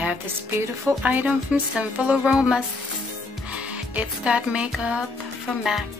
have this beautiful item from Sinful Aromas. It's got makeup from MAC.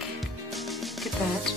Look at that.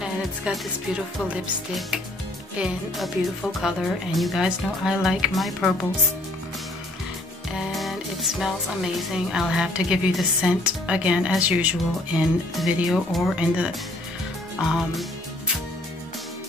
And it's got this beautiful lipstick in a beautiful color. And you guys know I like my purples. And it smells amazing. I'll have to give you the scent again as usual in the video or in the um,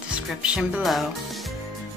description below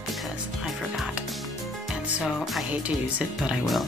because I forgot. So I hate to use it, but I will.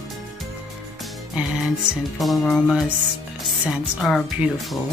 And Sinful Aromas scents are beautiful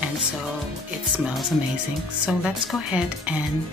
and so it smells amazing. So let's go ahead and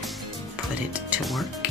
put it to work.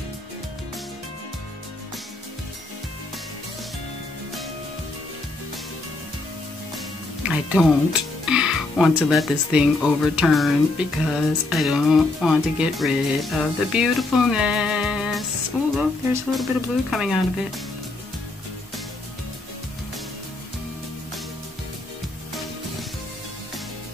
I don't want to let this thing overturn because I don't want to get rid of the beautifulness. Oh look, there's a little bit of blue coming out of it.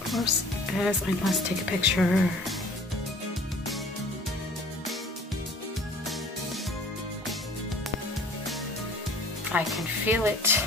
Of course, as I must take a picture. I can feel it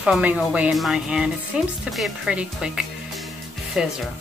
foaming away in my hand. It seems to be a pretty quick fizzer.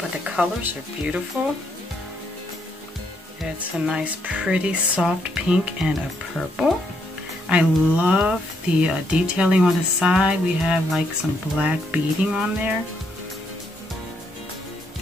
But the colors are beautiful. It's a nice pretty soft pink and a purple. I love the uh, detailing on the side. We have like some black beading on there.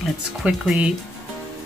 It's quickly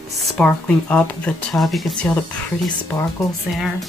sparkling up the tub. You can see all the pretty sparkles there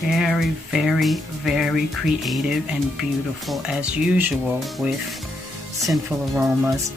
very, very, very creative and beautiful as usual with Sinful Aromas.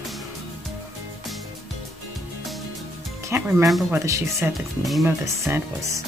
Can't remember whether she said the name of the scent was,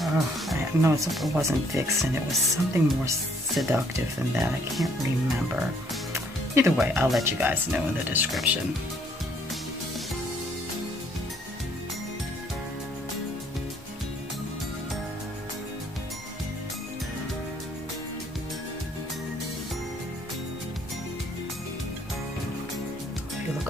oh, I know it wasn't Vixen, it was something more seductive than that. I can't remember. Either way, I'll let you guys know in the description.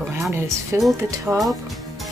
Around, it has filled the tub.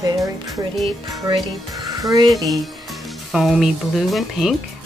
Very pretty, pretty, pretty foamy blue and pink.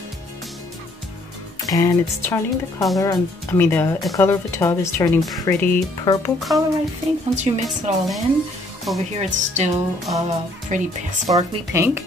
And it's turning the color, I mean the, the color of the tub is turning pretty purple color, I think, once you mix it all in. Over here it's still uh, pretty sparkly pink.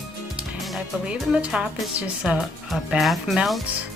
And I believe in the top is just a, a bath melt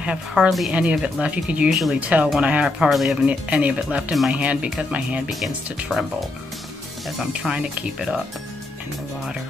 have hardly any of it left. You could usually tell when I have hardly any of it left in my hand because my hand begins to tremble as I'm trying to keep it up in the water.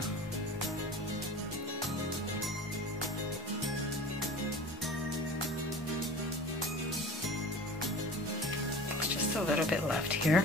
There's just a little bit left here.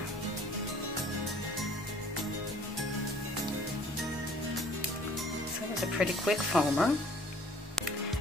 So it's a pretty quick foamer.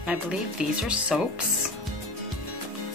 I believe these are soaps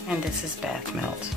and this is bath melt.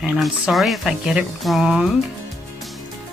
And I'm sorry if I get it wrong.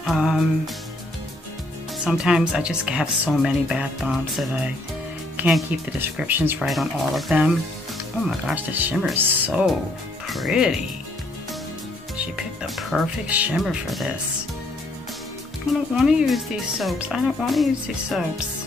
Um, sometimes I just have so many bath bombs that I can't keep the descriptions right on all of them. Oh my gosh, the shimmer is so pretty. She picked the perfect shimmer for this. I don't want to use these soaps. I don't want to use these soaps.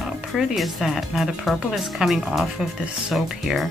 How pretty is that? Now the purple is coming off of this soap here.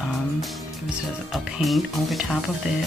Um, this is a paint over top of the,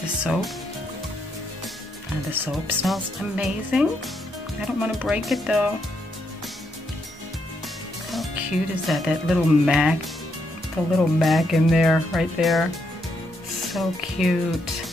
the soap. And the soap smells amazing. I don't want to break it though. How cute is that? That little MAC, the little MAC in there, right there. So cute.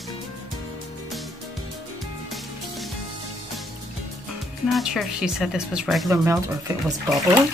Not sure if she said this was regular melt or if it was bubble.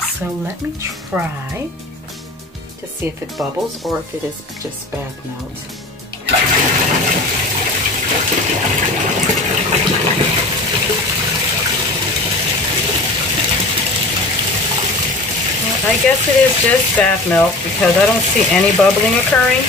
So let me try to see if it bubbles or if it is just bath melt. I guess it is just bath melt because I don't see any bubbling occurring.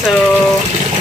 So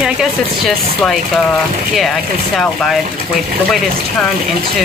yeah, I guess it's just like, uh, yeah, I can tell by the way, the way this turned into,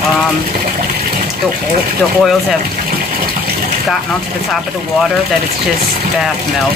um, the, the oils have gotten onto the top of the water that it's just bath melt.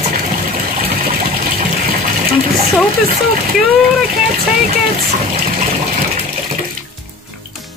And the soap is so cute, I can't take it.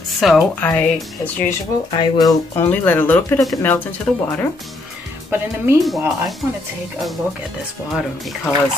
So I, as usual, I will only let a little bit of it melt into the water. But in the meanwhile, I want to take a look at this water because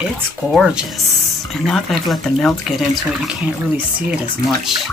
it's gorgeous. And now that I've let the melt get into it, you can't really see it as much.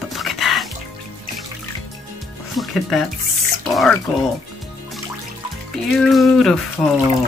But look at that. Look at that sparkle. Beautiful.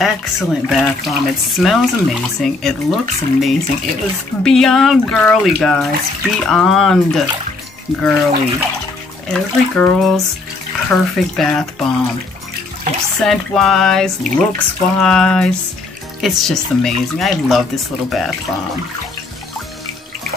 Excellent bath bomb. It smells amazing. It looks amazing. It was beyond girly, guys. Beyond girly. Every girl's perfect bath bomb scent wise, looks wise. It's just amazing. I love this little bath bomb.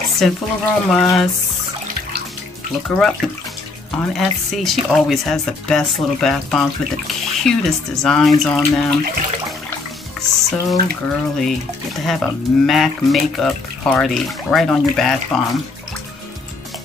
Sinful Aromas. Look her up on Etsy. She always has the best little bath bombs with the cutest designs on them. So girly. Get to have a MAC makeup party right on your bath bomb.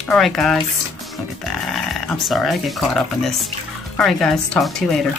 Alright guys, look at that. I'm sorry, I get caught up in this. Alright guys, talk to you later.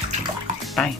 Bye.